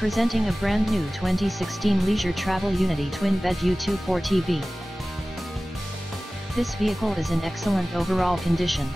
Presenting a brand new 2016 Leisure Travel Unity Twin Bed U24 TV. This vehicle is in excellent overall condition.